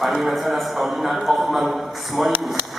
pani mecenas Paulina Hoffman-Smolińska,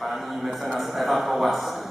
pani mecenas Ewa Połaska,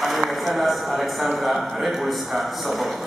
pani mecenas Aleksandra Rybulska-Sobota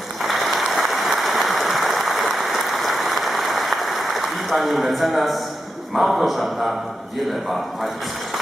i pani mecenas Małgorzata Wielewa-Malicka.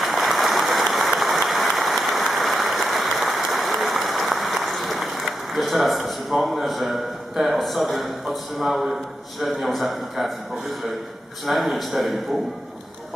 Jeszcze raz przypomnę, że te osoby otrzymały średnią z aplikacji powyżej przynajmniej 4,5,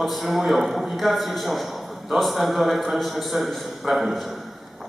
otrzymują publikacje książkowe, dostęp do elektronicznych serwisów prawniczych,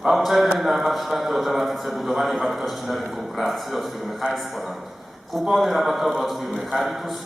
vouchery na warsztaty o tematyce budowanie wartości na rynku pracy od firmy Highspoland, kupony rabatowe od firmy Habitus,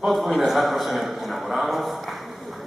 podwójne zaproszenia do inauguralów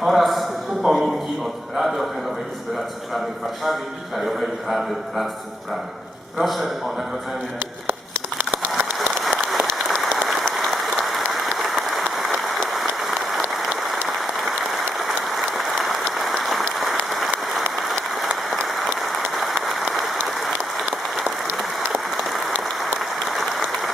oraz upominki od Rady Okręgowej Izby Radców Prawnych w Warszawie i Krajowej Rady Radców Prawnych. Proszę o nagrodzenie.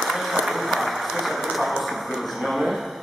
Trzecia grupa, trzecia grupa osób wyróżnionych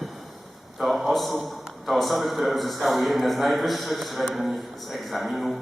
to osoby, które uzyskały jedne z najwyższych średnich z egzaminu,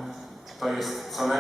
to jest co najmniej